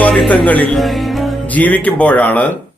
കാലഘട്ടങ്ങളിൽ ജീവിക്കുമ്പോഴാണ്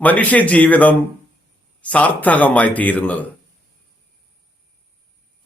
മനുഷ്യ ജീവിതം സാർത്ഥകമായി തീരുന്നത്.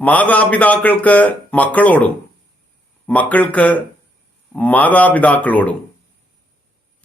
മാതാപിതാക്കൾക്ക് മക്കളോടും മക്കൾക്ക് മാതാപിതാക്കളോടും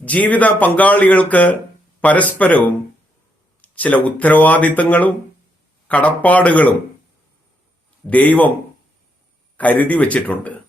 ജീവിത പങ്കാളികൾക്ക് പരസ്പരവും ചില ഉത്തരവാദിത്തങ്ങളും കടപ്പാടുകളും ദൈവം കരുതി വച്ചിട്ടുണ്ട്.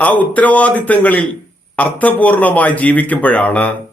ആ ഉത്തരവാദിത്തങ്ങളിൽ അർത്ഥപൂർണമായി ജീവിക്കുമ്പോഴാണ്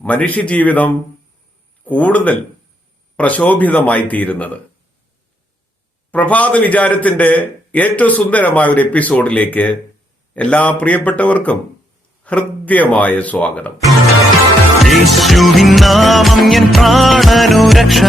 മനുഷ്യജീവിതം കൂടുതൽ പ്രശോഭിതമായി തീരുന്നത്. പ്രഭാത വിചാരത്തിന്റെ ഏറ്റവും സുന്ദരമായ ഒരു എപ്പിസോഡിലേക്ക് എല്ലാ പ്രിയപ്പെട്ടവർക്കും ഹൃദ്യമായ സ്വാഗതം. യേശുവിൻ നാമം എൻ പ്രാണനു രക്ഷ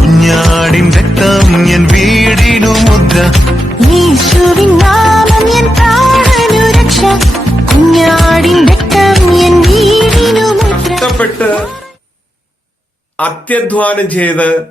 കുഞ്ഞാടിൻ രക്തം എൻ വീടിനു മുദ്ര. യേശുവിൻ നാമം എൻ അത്യധ്വാനം ചെയ്ത്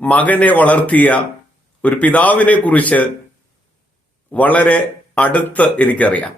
മകനെ വളർത്തിയ ഒരു പിതാവിനെ കുറിച്ച് വളരെ അടുത്ത് എനിക്കറിയാം.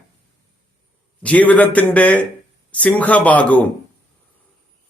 ജീവിതത്തിന്റെ സിംഹഭാഗവും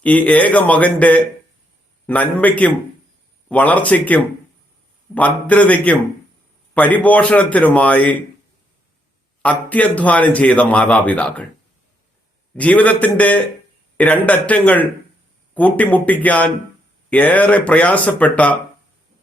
ഈ ഏക മകന്റെ നന്മയ്ക്കും വളർച്ചയ്ക്കും ഭദ്രതയ്ക്കും പരിപോഷണത്തിനുമായി അത്യധ്വാനം ചെയ്ത മാതാപിതാക്കൾ. ജീവിതത്തിന്റെ രണ്ടറ്റങ്ങൾ കൂട്ടിമുട്ടിക്കാൻ ഏറെ പ്രയാസപ്പെട്ട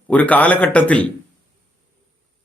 ഒരു കാലഘട്ടത്തിൽ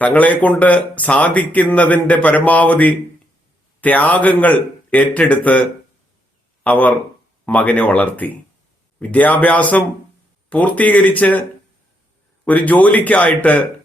തങ്ങളെ കൊണ്ട് സാധിക്കുന്നതിന്റെ പരമാവധി ത്യാഗങ്ങൾ ഏറ്റെടുത്ത് അവർ മകനെ വളർത്തി. വിദ്യാഭ്യാസം പൂർത്തീകരിച്ച് ഒരു ജോലിക്കായിട്ട്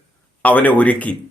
അവനെ ഒരുക്കി.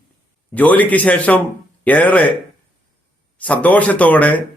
ജോലിക്ക് ശേഷം ഏറെ സന്തോഷത്തോടെ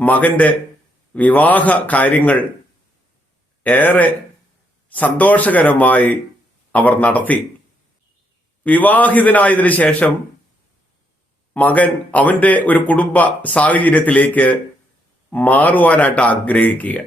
മകന്റെ വിവാഹ കാര്യങ്ങൾ ഏറെ സന്തോഷകരമായി അവർ നടത്തി. വിവാഹിതനായതിനു ശേഷം മകൻ അവന്റെ ഒരു കുടുംബ സാഹചര്യത്തിലേക്ക് മാറുവാനായിട്ട് ആഗ്രഹിക്കുക.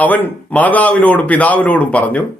അവൻ മാതാവിനോടും പിതാവിനോടും പറഞ്ഞു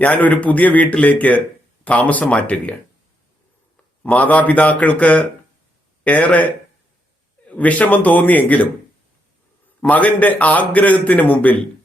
ഞാൻ ഒരു പുതിയ വീട്ടിലേക്ക് താമസം മാറ്റുകയാണ്. മാതാപിതാക്കൾക്ക് ഏറെ വിഷമം തോന്നിയെങ്കിലും മകന്റെ ആഗ്രഹത്തിന് മുമ്പിൽ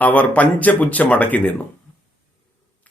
അവർ പഞ്ചപുച്ഛം മടക്കി നിന്നു.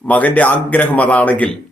മകന്റെ ആഗ്രഹം അതാണെങ്കിൽ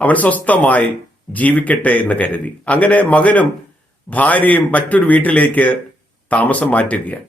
അവൻ സ്വസ്ഥമായി ജീവിക്കട്ടെ എന്ന് കരുതി. അങ്ങനെ മകനും ഭാര്യയും മറ്റൊരു വീട്ടിലേക്ക് താമസം മാറ്റുകയാണ്.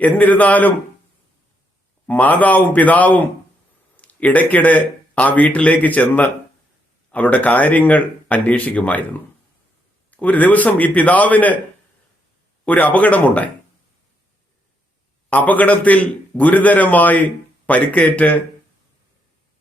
എന്നിരുന്നാലും മാതാവും പിതാവും ഇടയ്ക്കിടെ ആ വീട്ടിലേക്ക് ചെന്ന് അവരുടെ കാര്യങ്ങൾ അന്വേഷിക്കുമായിരുന്നു. ഒരു ദിവസം ഈ പിതാവിന് ഒരു അപകടമുണ്ടായി. അപകടത്തിൽ ഗുരുതരമായി പരിക്കേറ്റ്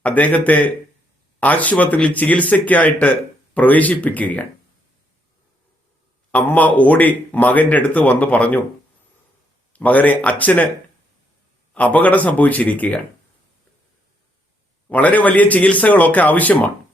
അദ്ദേഹത്തെ ആശുപത്രിയിൽ ചികിത്സയ്ക്കായിട്ട് പ്രവേശിപ്പിക്കുകയാണ്. അമ്മ ഓടി മകന്റെ അടുത്ത് വന്ന് പറഞ്ഞു മകനെ അച്ഛന് അപകടം സംഭവിച്ചിരിക്കുകയാണ്. വളരെ വലിയ ചികിത്സകളൊക്കെ ആവശ്യമാണ്.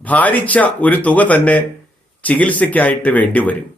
ഭാരിച്ച ഒരു തുക തന്നെ ചികിത്സയ്ക്കായിട്ട് വേണ്ടി വരും.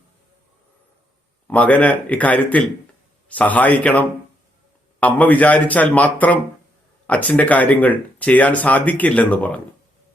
മകന് ഇക്കാര്യത്തിൽ സഹായിക്കണം. അമ്മ വിചാരിച്ചാൽ മാത്രം അച്ഛന്റെ കാര്യങ്ങൾ ചെയ്യാൻ സാധിക്കില്ലെന്ന് പറഞ്ഞു.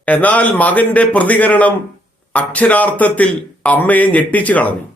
എന്നാൽ മകന്റെ പ്രതികരണം അക്ഷരാർത്ഥത്തിൽ അമ്മയെ ഞെട്ടിച്ചു കളഞ്ഞു.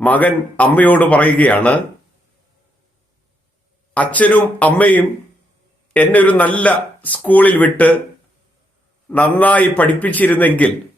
മകൻ അമ്മയോട് പറയുകയാണ് അച്ഛനും അമ്മയും എന്നെ ഒരു നല്ല സ്കൂളിൽ വിട്ട് നന്നായി പഠിപ്പിച്ചിരുന്നെങ്കിൽ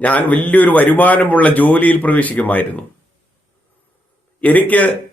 ഞാൻ വലിയൊരു വരുമാനമുള്ള ജോലിയിൽ പ്രവേശിക്കുമായിരുന്നു. എനിക്ക്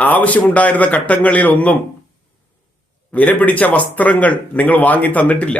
ആവശ്യമുണ്ടായിരുന്ന ഘട്ടങ്ങളിൽ ഒന്നും വില പിടിച്ച വസ്ത്രങ്ങൾ നിങ്ങൾ വാങ്ങി തന്നിട്ടില്ല.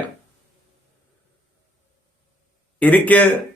എനിക്ക്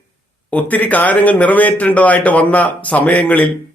ഒത്തിരി കാര്യങ്ങൾ നിറവേറ്റേണ്ടതായിട്ട് വന്ന സമയങ്ങളിൽ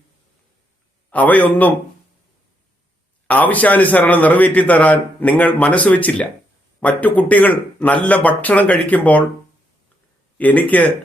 അവയൊന്നും ആവശ്യാനുസരണം നിറവേറ്റി തരാൻ നിങ്ങൾ മനസ്സ് വെച്ചില്ല. മറ്റു കുട്ടികൾ നല്ല ഭക്ഷണം കഴിക്കുമ്പോൾ എനിക്ക്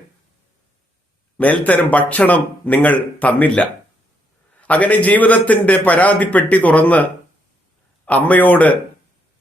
മേൽത്തരം ഭക്ഷണം നിങ്ങൾ തന്നില്ല. അങ്ങനെ ജീവിതത്തിന്റെ പരാതിപ്പെട്ടി തുറന്ന് അമ്മയോട്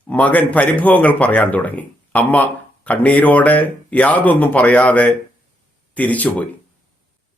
മകൻ പരിഭവങ്ങൾ പറയാൻ തുടങ്ങി. അമ്മ കണ്ണീരോടെ യാതൊന്നും പറയാതെ തിരിച്ചുപോയി.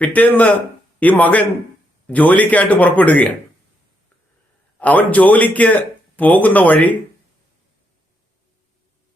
പിറ്റേന്ന് ഈ മകൻ ജോലിക്കായിട്ട് പുറപ്പെടുകയാണ്. അവൻ ജോലിക്ക് പോകുന്ന വഴി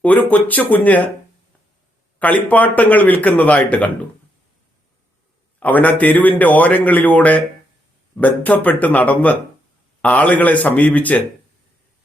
ഒരു കൊച്ചു കുഞ്ഞ് കളിപ്പാട്ടങ്ങൾ വിൽക്കുന്നതായിട്ട് കണ്ടു. അവൻ ആ തെരുവിന്റെ ഓരങ്ങളിലൂടെ ബന്ധപ്പെട്ട് നടന്ന് ആളുകളെ സമീപിച്ച്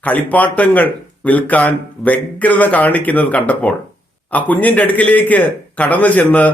കളിപ്പാട്ടങ്ങൾ വിൽക്കാൻ വ്യഗ്രത കാണിക്കുന്നത് കണ്ടപ്പോൾ ആ കുഞ്ഞിന്റെ അടുക്കിലേക്ക് കടന്നു ചെന്ന്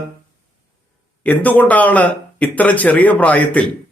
എന്തുകൊണ്ടാണ് ഇത്ര ചെറിയ പ്രായത്തിൽ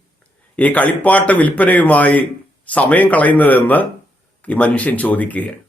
ഈ കളിപ്പാട്ട വിൽപ്പനയുമായി സമയം കളയുന്നതെന്ന് ഈ മനുഷ്യൻ ചോദിക്കുകയാണ്.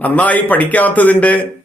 നന്നായി പഠിക്കാത്തതിന്റെ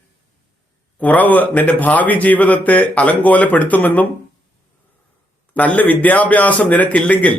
കുറവ് നിന്റെ ഭാവി ജീവിതത്തെ അലങ്കോലപ്പെടുത്തുമെന്നും നല്ല വിദ്യാഭ്യാസം നിനക്കില്ലെങ്കിൽ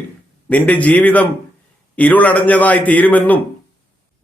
നിന്റെ ജീവിതം ഇരുളടഞ്ഞതായി തീരുമെന്നും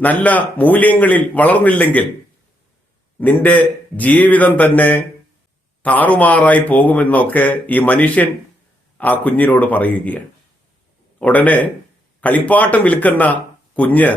നല്ല മൂല്യങ്ങളിൽ വളർന്നില്ലെങ്കിൽ നിന്റെ ജീവിതം തന്നെ താറുമാറായി പോകുമെന്നൊക്കെ ഈ മനുഷ്യൻ ആ കുഞ്ഞിനോട് പറയുകയാണ്. ഉടനെ കളിപ്പാട്ടം വിൽക്കുന്ന കുഞ്ഞ്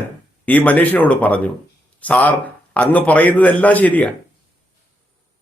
ഈ മനുഷ്യനോട് പറഞ്ഞു സാർ അങ്ങ് പറയുന്നതെല്ലാം ശരിയാണ്.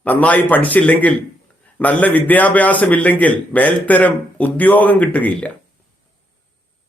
നന്നായി പഠിച്ചില്ലെങ്കിൽ നല്ല വിദ്യാഭ്യാസമില്ലെങ്കിൽ മേൽത്തരം ഉദ്യോഗം കിട്ടുകയില്ല.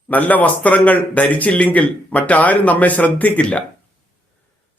നല്ല വസ്ത്രങ്ങൾ ധരിച്ചില്ലെങ്കിൽ മറ്റാരും നമ്മെ ശ്രദ്ധിക്കില്ല.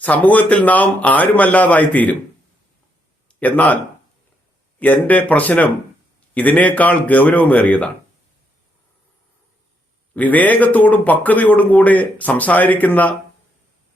സമൂഹത്തിൽ നാം ആരുമല്ലാതായി തീരും എന്നാൽ എന്റെ പ്രശ്നം ഇതിനേക്കാൾ ഗൗരവമേറിയതാണ്. വിവേകത്തോടും പക്വതയോടും കൂടെ സംസാരിക്കുന്ന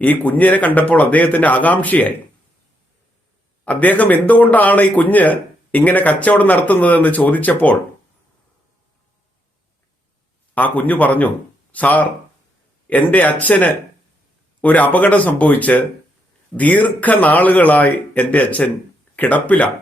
ഈ കുഞ്ഞിനെ കണ്ടപ്പോൾ അദ്ദേഹത്തിന്റെ ആകാംക്ഷയായി. അദ്ദേഹം എന്തുകൊണ്ടാണ് ഈ കുഞ്ഞ് ഇങ്ങനെ കച്ചവടം നടത്തുന്നതെന്ന് ചോദിച്ചപ്പോൾ ആ കുഞ്ഞു പറഞ്ഞു സാർ എന്റെ അച്ഛന് ഒരു അപകടം സംഭവിച്ച് ദീർഘനാളുകളായി എന്റെ അച്ഛൻ കിടപ്പില.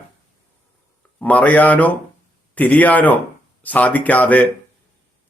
മറയാനോ തിരിയാനോ സാധിക്കാതെ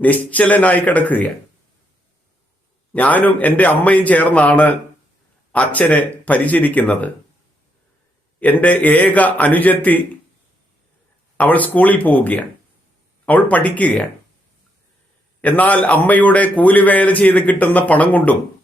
നിശ്ചലനായി കിടക്കുകയാണ്. ഞാനും എന്റെ അമ്മയും ചേർന്നാണ് അച്ഛനെ പരിചരിക്കുന്നത്. എന്റെ ഏക അനുജത്തി അവൾ സ്കൂളിൽ പോവുകയാണ്. അവൾ പഠിക്കുകയാണ്. എന്നാൽ അമ്മയുടെ കൂലിവേല ചെയ്ത് കിട്ടുന്ന പണം കൊണ്ടും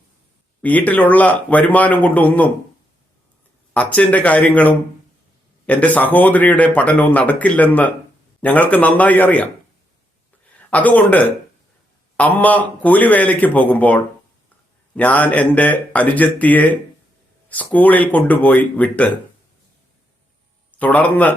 വീട്ടിലുള്ള വരുമാനം കൊണ്ടും ഒന്നും അച്ഛന്റെ കാര്യങ്ങളും എന്റെ സഹോദരിയുടെ പഠനവും നടക്കില്ലെന്ന് ഞങ്ങൾക്ക് നന്നായി അറിയാം. അതുകൊണ്ട് അമ്മ കൂലിവേലയ്ക്ക് പോകുമ്പോൾ ഞാൻ എന്റെ അനുജത്തിയെ സ്കൂളിൽ കൊണ്ടുപോയി വിട്ട് തുടർന്ന്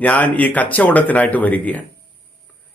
ഞാൻ ഈ കച്ചവടത്തിനായിട്ട് വരികയാണ്.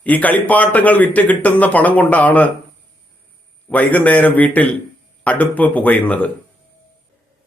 ഈ കളിപ്പാട്ടങ്ങൾ വിറ്റ് കിട്ടുന്ന പണം കൊണ്ടാണ് വൈകുന്നേരം വീട്ടിൽ അടുപ്പ് പുകയുന്നത്.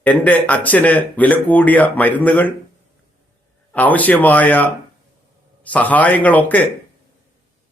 എന്റെ അച്ഛന് വില കൂടിയ മരുന്നുകൾ ആവശ്യമായ സഹായങ്ങളൊക്കെ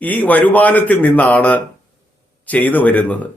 ഈ വരുമാനത്തിൽ നിന്നാണ് ചെയ്തു വരുന്നത്.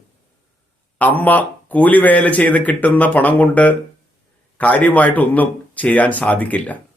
അമ്മ കൂലിവേല ചെയ്ത് കിട്ടുന്ന പണം കൊണ്ട് കാര്യമായിട്ടൊന്നും ചെയ്യാൻ സാധിക്കില്ല.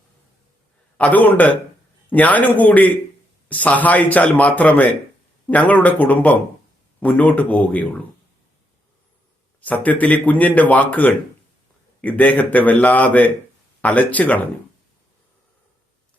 അതുകൊണ്ട് ഞാനും കൂടി സഹായിച്ചാൽ മാത്രമേ ഞങ്ങളുടെ കുടുംബം മുന്നോട്ട് പോവുകയുള്ളൂ. സത്യത്തിൽ ഈ കുഞ്ഞിന്റെ വാക്കുകൾ ഇദ്ദേഹത്തെ വല്ലാതെ അലച്ചു കളഞ്ഞു.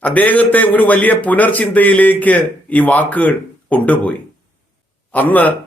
അദ്ദേഹത്തെ ഒരു വലിയ പുനർചിന്തയിലേക്ക് ഈ വാക്കുകൾ കൊണ്ടുപോയി. അന്ന്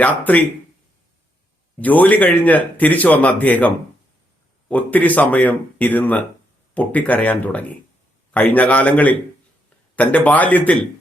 രാത്രി ജോലി കഴിഞ്ഞ് തിരിച്ചു വന്ന അദ്ദേഹം ഒത്തിരി സമയം ഇരുന്ന് പൊട്ടിക്കരയാൻ തുടങ്ങി. കഴിഞ്ഞ കാലങ്ങളിൽ തന്റെ ബാല്യത്തിൽ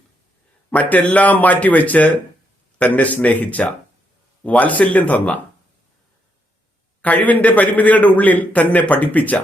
മറ്റെല്ലാം മാറ്റിവെച്ച് തന്നെ സ്നേഹിച്ച വാത്സല്യം തന്ന കഴിവിന്റെ പരിമിതികളുടെ ഉള്ളിൽ തന്നെ പഠിപ്പിച്ച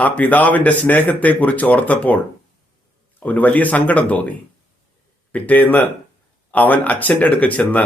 ആ പിതാവിന്റെ സ്നേഹത്തെക്കുറിച്ച് ഓർത്തപ്പോൾ അവന് വലിയ സങ്കടം തോന്നി. പിറ്റേന്ന് അവൻ അച്ഛന്റെ അടുക്ക് ചെന്ന്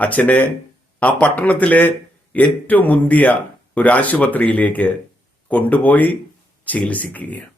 അച്ഛനെ ആ പട്ടണത്തിലെ ഏറ്റവും മുന്തിയ ഒരു ആശുപത്രിയിലേക്ക് കൊണ്ടുപോയി ചികിത്സിക്കുകയാണ്.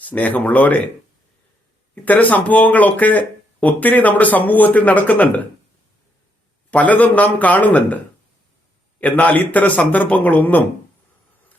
സ്നേഹമുള്ളവരെ ഇത്തരം സംഭവങ്ങളൊക്കെ ഒത്തിരി നമ്മുടെ സമൂഹത്തിൽ നടക്കുന്നുണ്ട്. പലതും നാം കാണുന്നുണ്ട്. എന്നാൽ ഇത്തരം സന്ദർഭങ്ങളൊന്നും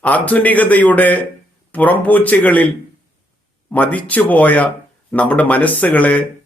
ആധുനികതയുടെ പുറംപൂച്ചകളിൽ മതിച്ചുപോയ നമ്മുടെ മനസ്സുകളെ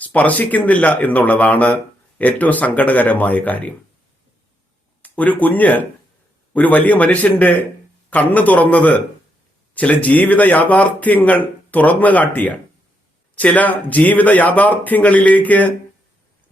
സ്പർശിക്കുന്നില്ല എന്നുള്ളതാണ് ഏറ്റവും സങ്കടകരമായ കാര്യം. ഒരു കുഞ്ഞ് ഒരു വലിയ മനുഷ്യന്റെ കണ്ണ് തുറന്നത് ചില ജീവിത യാഥാർത്ഥ്യങ്ങൾ തുറന്നു കാട്ടിയാണ്. ചില ജീവിത യാഥാർത്ഥ്യങ്ങളിലേക്ക്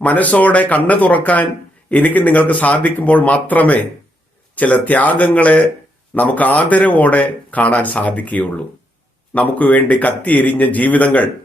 മനസ്സോടെ കണ്ണു തുറക്കാൻ എനിക്ക് നിങ്ങൾക്ക് സാധിക്കുമ്പോൾ മാത്രമേ ചില ത്യാഗങ്ങളെ നമുക്ക് ആദരവോടെ കാണാൻ സാധിക്കുകയുള്ളൂ. നമുക്ക് വേണ്ടി കത്തിയെരിഞ്ഞ ജീവിതങ്ങൾ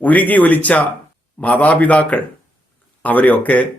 ഉരുകി ഒലിച്ച മാതാപിതാക്കൾ അവരെയൊക്കെ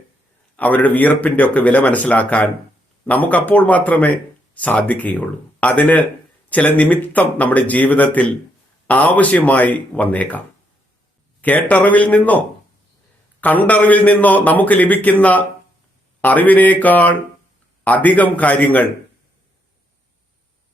അവരുടെ വിയർപ്പിന്റെ ഒക്കെ വില മനസ്സിലാക്കാൻ നമുക്കപ്പോൾ മാത്രമേ സാധിക്കുകയുള്ളൂ. അതിന് ചില നിമിത്തം നമ്മുടെ ജീവിതത്തിൽ ആവശ്യമായി വന്നേക്കാം. കേട്ടറിവിൽ നിന്നോ കണ്ടറിവിൽ നിന്നോ നമുക്ക് ലഭിക്കുന്ന അറിവിനേക്കാൾ അധികം കാര്യങ്ങൾ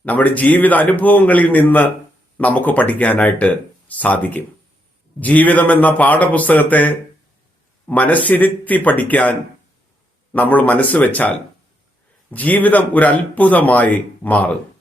നമ്മുടെ ജീവിത അനുഭവങ്ങളിൽ നിന്ന് നമുക്ക് പഠിക്കാനായിട്ട് സാധിക്കും. ജീവിതം എന്ന പാഠപുസ്തകത്തെ മനസ്സിരുത്തി പഠിക്കാൻ നമ്മൾ മനസ്സ് വെച്ചാൽ ജീവിതം ഒരു അത്ഭുതമായി മാറും.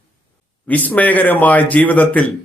വിസ്മയകരമായ ജീവിതത്തിൽ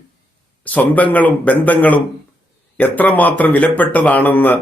സ്വന്തങ്ങളും ബന്ധങ്ങളും എത്രമാത്രം വിലപ്പെട്ടതാണെന്ന്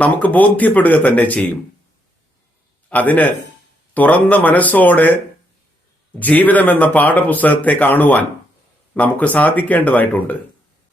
നമുക്ക് ബോധ്യപ്പെടുക തന്നെ ചെയ്യും. അതിന് തുറന്ന മനസ്സോടെ ജീവിതമെന്ന പാഠപുസ്തകത്തെ കാണുവാൻ നമുക്ക് സാധിക്കേണ്ടതായിട്ടുണ്ട്.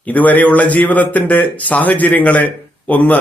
ഇതുവരെയുള്ള ജീവിതത്തിന്റെ സാഹചര്യങ്ങളെ ഒന്ന്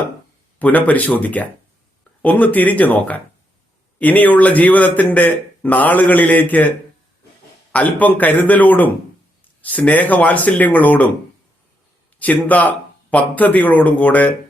പുനഃപരിശോധിക്കാൻ ഒന്ന് തിരിഞ്ഞു നോക്കാൻ. ഇനിയുള്ള ജീവിതത്തിന്റെ നാളുകളിലേക്ക് അല്പം കരുതലോടും സ്നേഹവാത്സല്യങ്ങളോടും ചിന്ത പദ്ധതികളോടും കൂടെ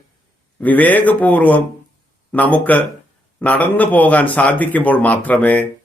വിവേകപൂർവം നമുക്ക് നടന്നു പോകാൻ സാധിക്കുമ്പോൾ മാത്രമേ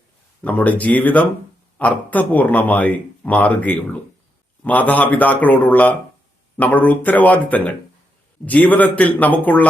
നമ്മുടെ ജീവിതം അർത്ഥപൂർണമായി മാറുകയുള്ളൂ. മാതാപിതാക്കളോടുള്ള നമ്മളുടെ ഉത്തരവാദിത്തങ്ങൾ ജീവിതത്തിൽ നമുക്കുള്ള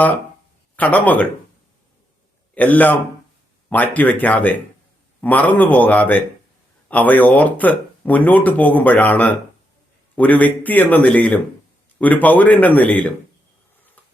കടമകൾ എല്ലാം മാറ്റിവെക്കാതെ മറന്നു പോകാതെ അവയോർത്ത് മുന്നോട്ട് പോകുമ്പോഴാണ് ഒരു വ്യക്തി എന്ന നിലയിലും ഒരു പൗരൻ എന്ന നിലയിലും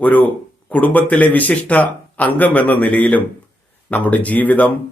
ഒരു കുടുംബത്തിലെ വിശിഷ്ട അംഗം എന്ന നിലയിലും നമ്മുടെ ജീവിതം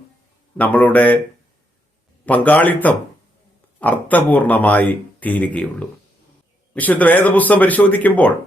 നമ്മളുടെ പങ്കാളിത്തം അർത്ഥപൂർണമായി തീരുകയുള്ളൂ. വിശുദ്ധ വേദപുസ്തകം പരിശോധിക്കുമ്പോൾ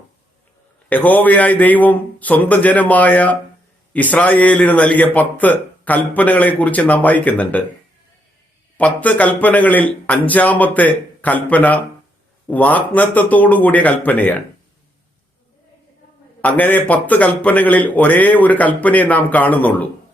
യഹോവയായ ദൈവം സ്വന്തം ജനമായ ഇസ്രായേലിന് നൽകിയ പത്ത് കൽപ്പനകളെ കുറിച്ച് നാം വായിക്കുന്നുണ്ട്. പത്ത് കൽപ്പനകളിൽ അഞ്ചാമത്തെ കൽപ്പന വാഗ്നത്വത്തോടുകൂടിയ കൽപ്പനയാണ്. അങ്ങനെ പത്ത് കൽപ്പനകളിൽ ഒരേ ഒരു കൽപ്പനയെ നാം കാണുന്നുള്ളൂ.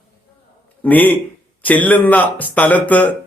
നീ ചെല്ലുന്ന സ്ഥലത്ത്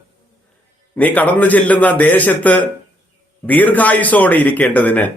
നീ കടന്നു ചെല്ലുന്ന ദേശത്ത് ദീർഘായുസോടെ ഇരിക്കേണ്ടതിന്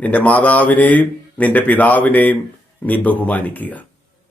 നിന്റെ മാതാവിനെയും നിന്റെ പിതാവിനെയും നീ ബഹുമാനിക്കുക.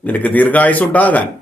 നിനക്ക് ദീർഘായുസ് ഉണ്ടാകാൻ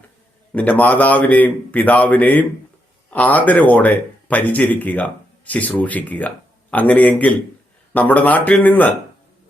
നിന്റെ മാതാവിനെയും പിതാവിനെയും ആദരവോടെ പരിചരിക്കുക ശുശ്രൂഷിക്കുക. അങ്ങനെയെങ്കിൽ നമ്മുടെ നാട്ടിൽ നിന്ന്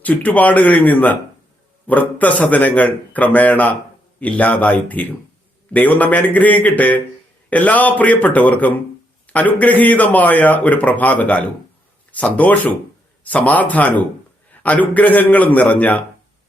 ചുറ്റുപാടുകളിൽ നിന്ന് വൃത്തസദനങ്ങൾ ക്രമേണ ഇല്ലാതായിത്തീരും. ദൈവം നമ്മെ അനുഗ്രഹിക്കട്ടെ. എല്ലാ പ്രിയപ്പെട്ടവർക്കും അനുഗ്രഹീതമായ ഒരു പ്രഭാതകാലവും സന്തോഷവും സമാധാനവും അനുഗ്രഹങ്ങളും നിറഞ്ഞ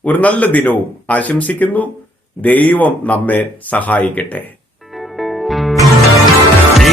ഒരു നല്ല ദിനവും ആശംസിക്കുന്നു. ദൈവം നമ്മെ സഹായിക്കട്ടെ.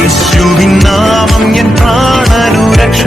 യേശുവിൻ നാമം എൻ പ്രാണനുരക്ഷ.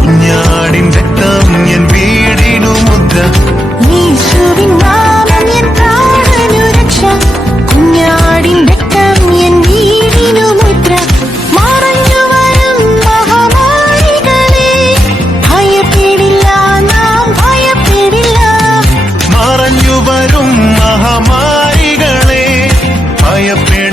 കുഞ്ഞാടിൻ രക്തം എൻ വീടിനു മുദ്ര. യേശുവിൻ നാമം എൻ പ്രാണനുരക്ഷ. കുഞ്ഞാടിൻ രക്തം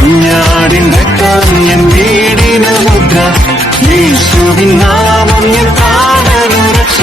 കുഞ്ഞാടിൻ രക്തം എൻ വീടിനു മുദ്ര. യേശുവിൻ നാമം എൻ പ്രാണനുരക്ഷ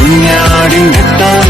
കുഞ്ഞാടിൻ രക്തം